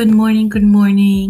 Good morning, good morning.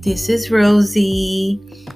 This is Rosey.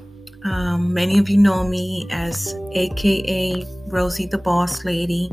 Um, many of you know me as AKA Rosey the Boss Lady.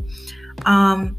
Um,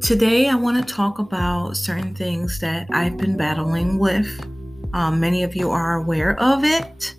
today, I want to talk about certain things that I've been battling with. Um, many of you are aware of it.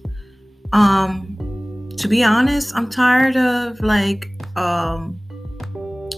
Um, to be honest, I'm tired of like, um,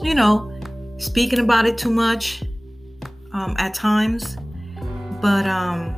you know, speaking about it too much um, at times, but um,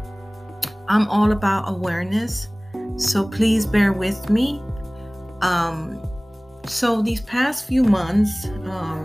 I'm all about awareness. So please bear with me. Um, so these past few months, um,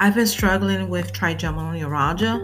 I've been struggling with trigeminal neuralgia,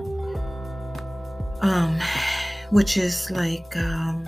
um, which is like um,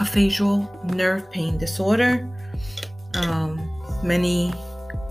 a facial nerve pain disorder. Many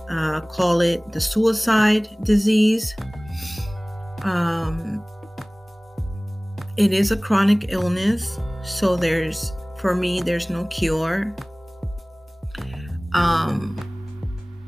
uh, call it the suicide disease. Um, it is a chronic illness, so there's for me there's no cure. Um,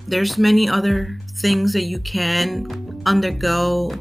there's many other things that you can undergo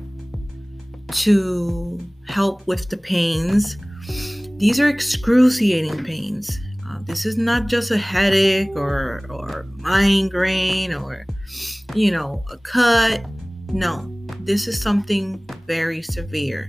to help with the pains. These are excruciating pains. Uh, this is not just a headache or or migraine or you know a cut. No, this is something very severe.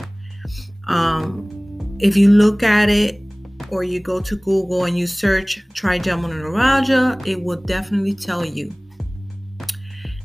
Um, if you look at it or you go to Google and you search trigeminal neuralgia, it will definitely tell you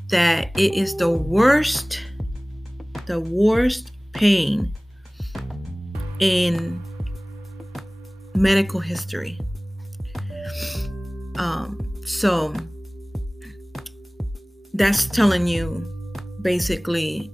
that it is the worst, the worst pain in medical history. Um, so that's telling you basically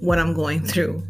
what I'm going through.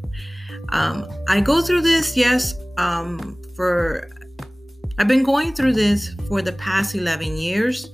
Um, I go through this, yes, um, for I've been going through this for the past 11 years,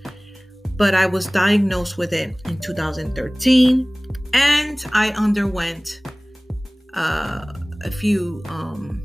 but I was diagnosed with it in 2013 and I underwent uh, a few, um,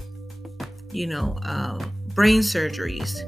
you know, uh, brain surgeries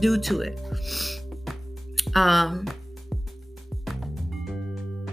due to it. Um,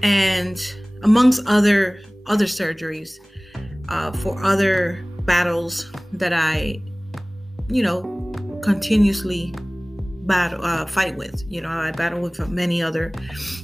and amongst other other surgeries uh, for other battles that I, you know, continuously battle uh, fight with. You know, I battle with many other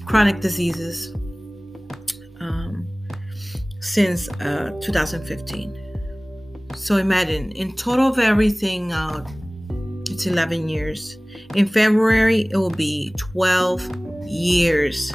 chronic diseases um, since uh, 2015. So imagine, in total of everything, uh, it's 11 years. In February, it will be 12 years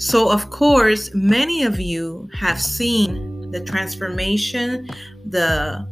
so, of course, many of you have seen the transformation, the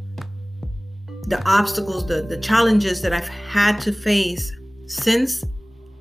the obstacles, the, the challenges that I've had to face since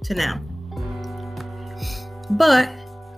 to now. But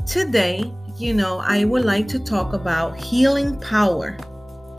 today, you know, I would like to talk about healing power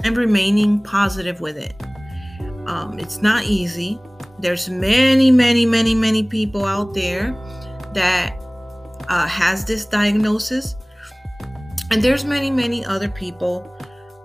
and remaining positive with it. Um, it's not easy. There's many, many, many, many people out there that uh, has this diagnosis. And there's many many other people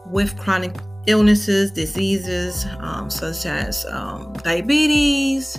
with chronic illnesses diseases um, such as um, diabetes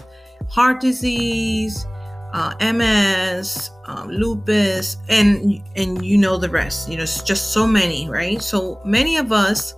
heart disease uh, MS um, lupus and and you know the rest. You know it's just so many right? So many of us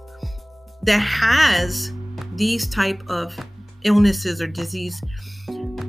that has these type of illnesses or disease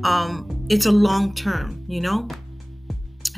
um it's a long term you know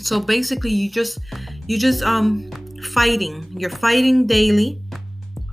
so basically you just you just um fighting. You're fighting daily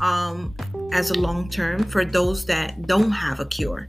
um as a long term for those that don't have a cure.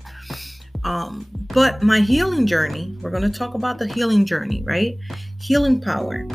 Um but my healing journey we're going to talk about the healing journey right? Healing power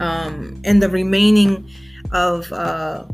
um and the remaining of uh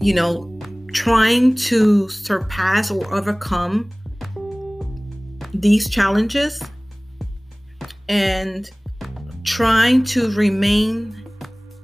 you know trying to surpass or overcome these challenges. And trying to remain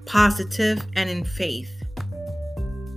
positive and in faith.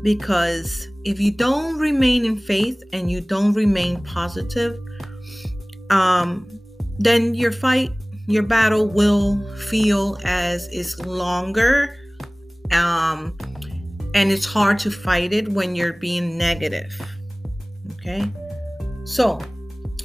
Because if you don't remain in faith and you don't remain positive, um, then your fight, your battle will feel as is longer. Um, and it's hard to fight it when you're being negative. Okay? So,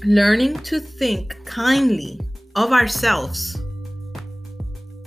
learning to think kindly of ourselves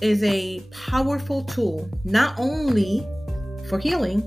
is a powerful tool not only for healing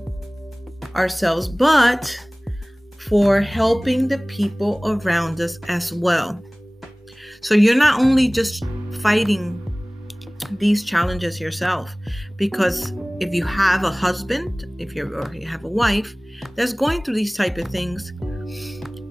ourselves, but for helping the people around us as well. So you're not only just fighting these challenges yourself because if you have a husband, if you're or you have a wife that's going through these type of things,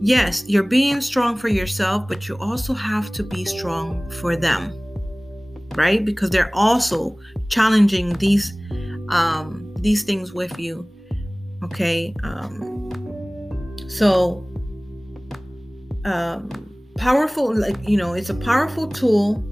yes, you're being strong for yourself, but you also have to be strong for them. Right? Because they're also challenging these um these things with you. Okay? Um so um powerful like you know, it's a powerful tool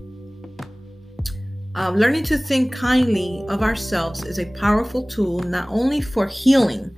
uh, learning to think kindly of ourselves is a powerful tool not only for healing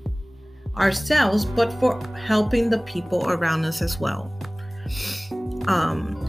ourselves, but for helping the people around us as well. Um,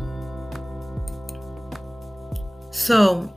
so,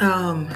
um,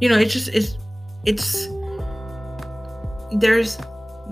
you know, it's just it's it's there's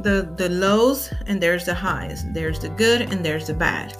the the lows and there's the highs. There's the good and there's the bad.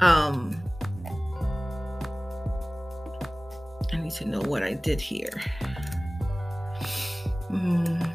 Um, I need to know what I did here. Mm,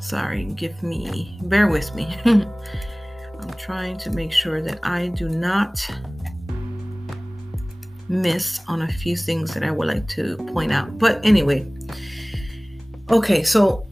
sorry, give me, bear with me. Trying to make sure that I do not miss on a few things that I would like to point out. But anyway, okay, so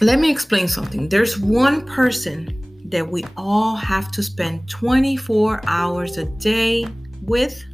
let me explain something. There's one person that we all have to spend 24 hours a day with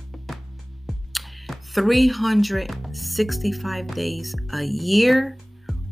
365 days a year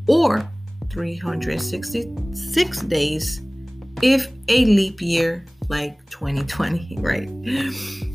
or 366 days if a leap year like 2020, right?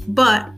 But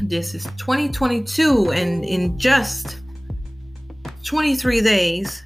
this is 2022, and in just 23 days,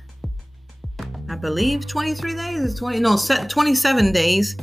I believe 23 days is 20, no, 27 days,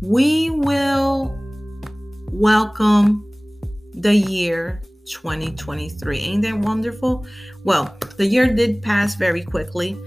we will welcome the year 2023. Ain't that wonderful? Well, the year did pass very quickly.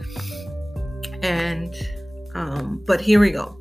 And, um, but here we go.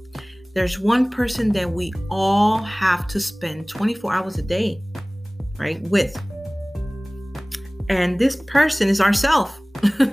There's one person that we all have to spend 24 hours a day, right, with. And this person is ourself.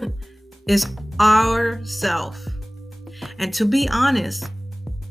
is ourself. And to be honest,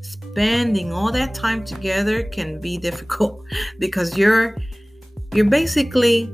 spending all that time together can be difficult because you're you're basically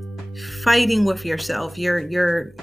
fighting with yourself. You're you're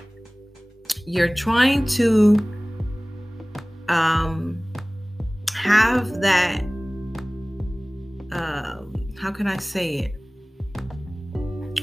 you're trying to um, have that. Uh, how can I say it?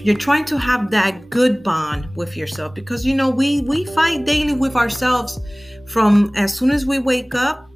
You're trying to have that good bond with yourself because you know we we fight daily with ourselves from as soon as we wake up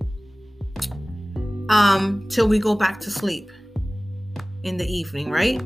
um till we go back to sleep in the evening, right?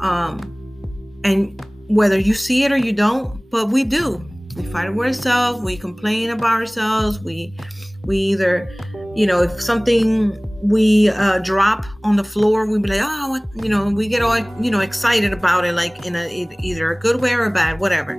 Um, and whether you see it or you don't, but we do. We fight with ourselves. We complain about ourselves. We we either, you know, if something we uh, drop on the floor, we be like, oh, you know, we get all, you know, excited about it, like in a either a good way or a bad, whatever.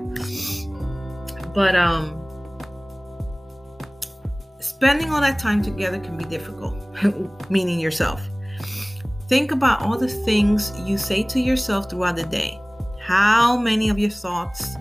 But um, spending all that time together can be difficult, meaning yourself. Think about all the things you say to yourself throughout the day. How many of your thoughts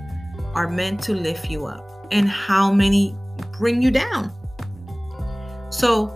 are meant to lift you up, and how many bring you down? So,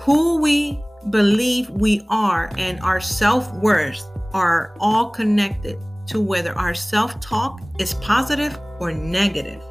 who we believe we are and our self worth are all connected to whether our self talk is positive or negative.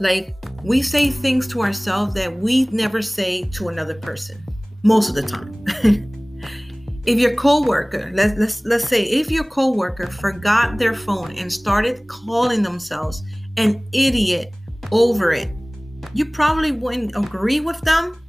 Like, we say things to ourselves that we never say to another person most of the time. if your coworker, let's, let's let's say if your coworker forgot their phone and started calling themselves an idiot over it, you probably wouldn't agree with them.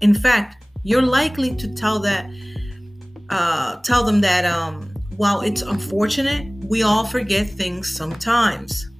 In fact, you're likely to tell that uh, tell them that um, while it's unfortunate, we all forget things sometimes.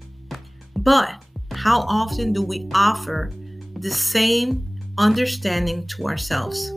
But how often do we offer the same understanding to ourselves?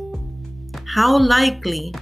how likely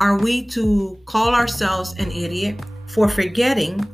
are we to call ourselves an idiot for forgetting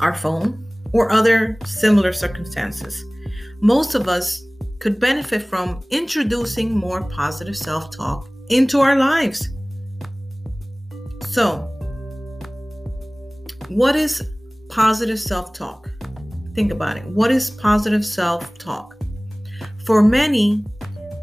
our phone or other similar circumstances? Most of us could benefit from introducing more positive self talk into our lives. So, what is positive self talk? Think about it. What is positive self talk? For many,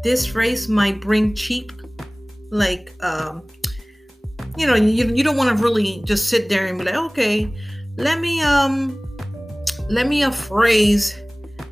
this phrase might bring cheap, like, um, you know, you, you don't want to really just sit there and be like, okay, let me um let me a phrase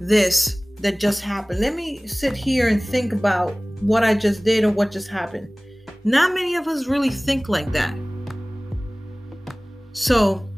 this that just happened. Let me sit here and think about what I just did or what just happened. Not many of us really think like that. So,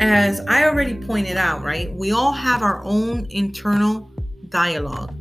as I already pointed out, right, we all have our own internal dialogue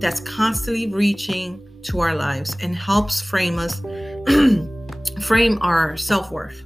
that's constantly reaching to our lives and helps frame us, frame our self worth.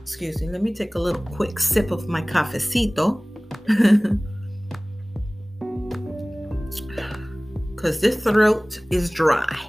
Excuse me, let me take a little quick sip of my cafecito. Because this throat is dry.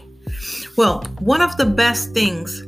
Well, one of the best things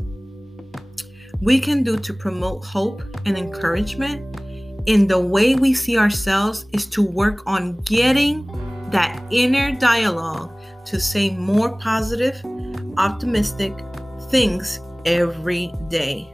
we can do to promote hope and encouragement in the way we see ourselves is to work on getting that inner dialogue to say more positive, optimistic things every day.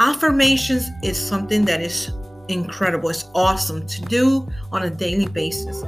Affirmations is something that is incredible. It's awesome to do on a daily basis.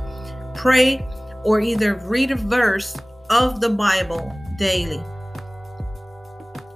Pray or either read a verse of the Bible daily.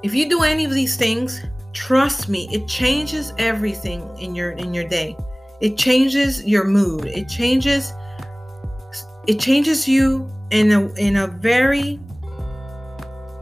If you do any of these things, trust me, it changes everything in your in your day. It changes your mood. It changes it changes you in a in a very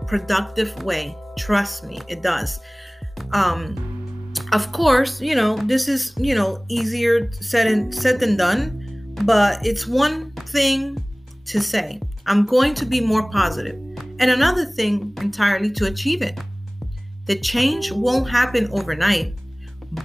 productive way. Trust me, it does. Um of course, you know, this is, you know, easier said and said than done, but it's one thing to say. I'm going to be more. And another thing entirely to achieve it. The change won't happen overnight,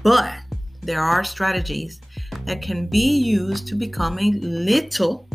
but there are strategies that can be used to become a little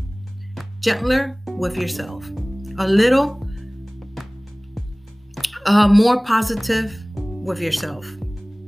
gentler with yourself, a little uh, more positive with yourself,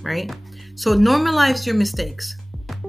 right? So normalize your mistakes.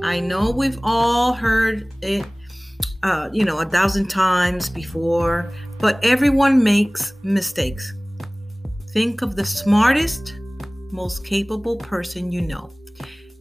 I know we've all heard it uh, you know, a thousand times before, but everyone makes mistakes. Think of the smartest, most capable person you know.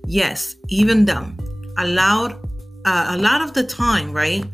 Yes, even them. Allowed uh, a lot of the time, right?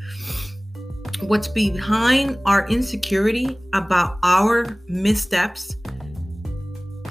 What's behind our insecurity about our missteps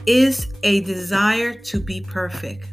is a desire to be perfect.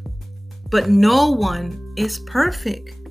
But no one is perfect.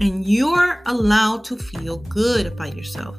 And you're allowed to feel good about yourself,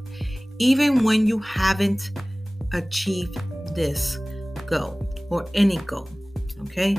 even when you haven't achieved this goal or any goal. Okay?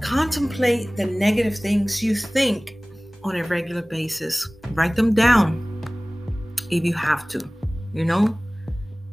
Contemplate the negative things you think on a regular basis. Write them down if you have to, you know?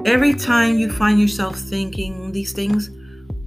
Every time you find yourself thinking these things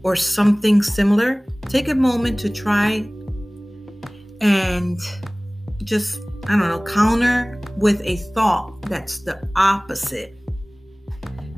or something similar, take a moment to try and just, I don't know, counter with a thought that's the opposite.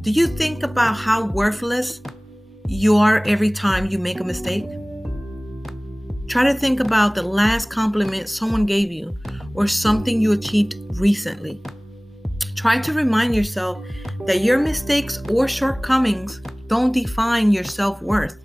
Do you think about how worthless you are every time you make a mistake? Try to think about the last compliment someone gave you or something you achieved recently. Try to remind yourself that your mistakes or shortcomings don't define your self worth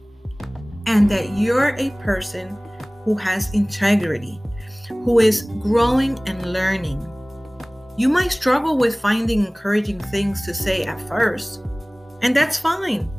and that you're a person who has integrity who is growing and learning. You might struggle with finding encouraging things to say at first, and that's fine.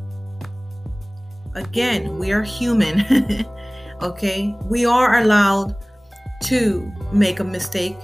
Again, we are human, okay? We are allowed to make a mistake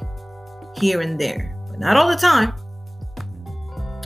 here and there, but not all the time,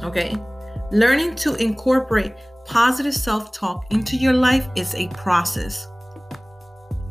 okay? Learning to incorporate positive self talk into your life is a process.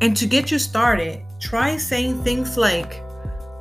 And to get you started, try saying things like,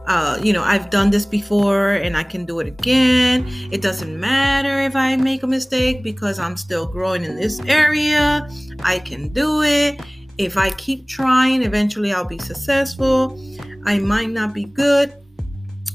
uh, you know, I've done this before and I can do it again. It doesn't matter if I make a mistake because I'm still growing in this area. I can do it. If I keep trying, eventually I'll be successful. I might not be good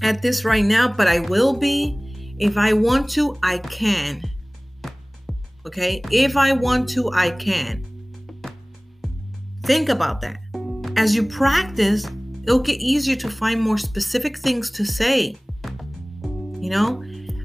at this right now, but I will be. If I want to, I can. Okay? If I want to, I can. Think about that as you practice, it'll get easier to find more specific things to say. You know,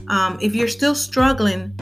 um, if you're still struggling,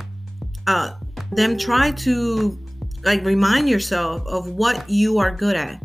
uh, then try to like remind yourself of what you are good at.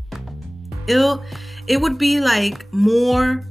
it'll it would be like more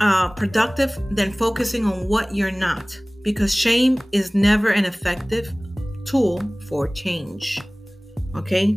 uh, productive than focusing on what you're not because shame is never an effective tool for change okay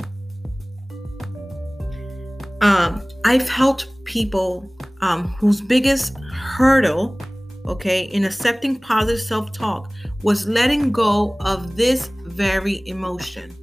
um, i've helped people um, whose biggest hurdle okay in accepting positive self-talk was letting go of this very emotion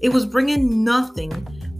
it was bringing nothing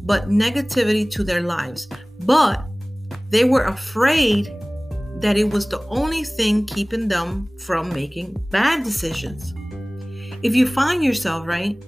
but negativity to their lives but they were afraid that it was the only thing keeping them from making bad decisions. If you find yourself, right,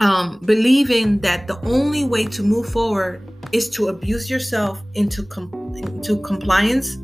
um, believing that the only way to move forward is to abuse yourself into, com- into compliance,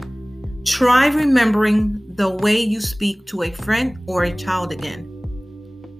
try remembering the way you speak to a friend or a child again.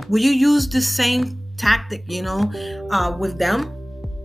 Will you use the same tactic, you know, uh, with them?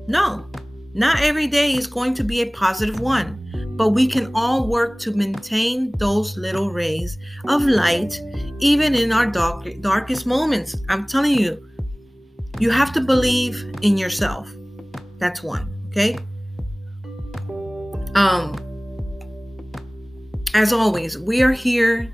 No, not every day is going to be a positive one, but we can all work to maintain those little rays of light even in our dark, darkest moments. I'm telling you, you have to believe in yourself. That's one, okay? Um as always, we are here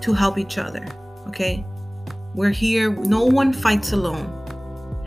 to help each other, okay? We're here, no one fights alone.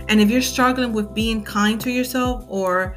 And if you're struggling with being kind to yourself or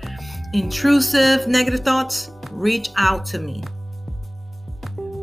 intrusive negative thoughts, reach out to me.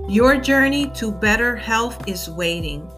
Your journey to better health is waiting.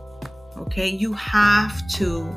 Okay, you have to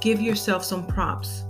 give yourself some props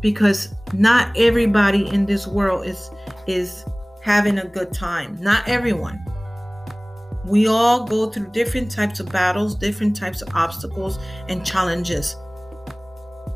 because not everybody in this world is is having a good time. Not everyone. We all go through different types of battles, different types of obstacles and challenges.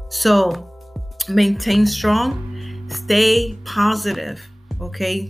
So maintain strong, stay positive, okay?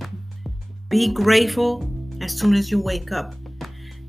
Be grateful as soon as you wake up.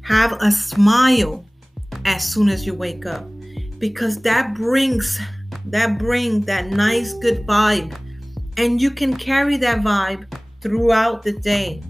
Have a smile as soon as you wake up because that brings that bring that nice good vibe and you can carry that vibe throughout the day.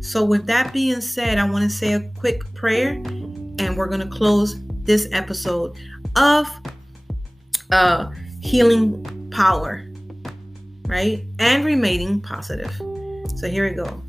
So with that being said, I want to say a quick prayer and we're going to close this episode of uh, healing power, right? And remaining positive. So here we go.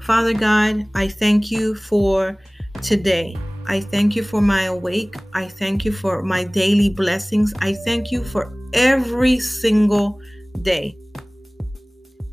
Father God, I thank you for today. I thank you for my awake. I thank you for my daily blessings. I thank you for every single day.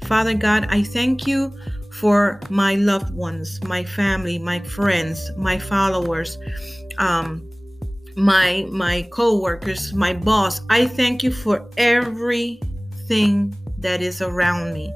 Father God, I thank you for my loved ones, my family, my friends, my followers, um, my my co-workers my boss i thank you for everything that is around me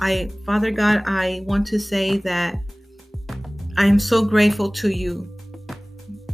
i father god i want to say that i am so grateful to you.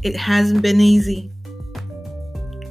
It hasn't been easy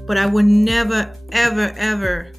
but i would never ever ever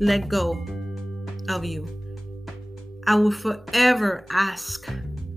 let go of you. I will forever ask.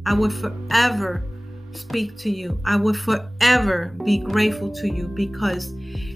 I would forever speak to you. I would forever be grateful to you because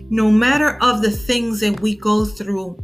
no matter of the things that we go through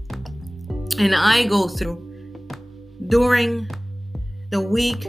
and I go through during the week,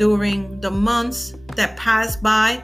during the months that pass by,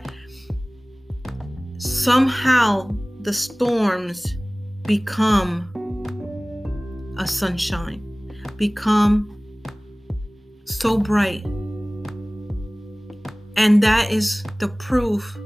somehow the storms become a sunshine, become so bright and that is the proof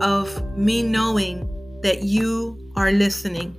of me knowing that you are listening.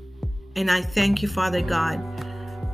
And I thank you, Father God,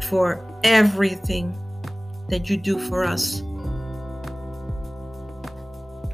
for everything that you do for us.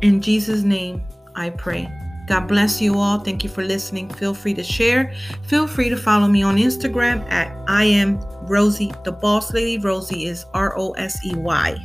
In Jesus' name, I pray. God bless you all. Thank you for listening. Feel free to share. Feel free to follow me on Instagram at I am Rosey, the boss lady. Rosey is R O S E Y.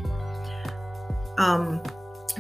Um,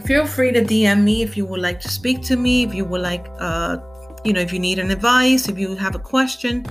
feel free to DM me if you would like to speak to me, if you would like, uh, you know, if you need an advice, if you have a question,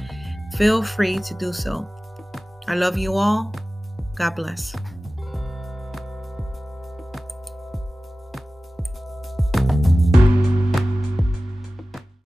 feel free to do so. I love you all. God bless.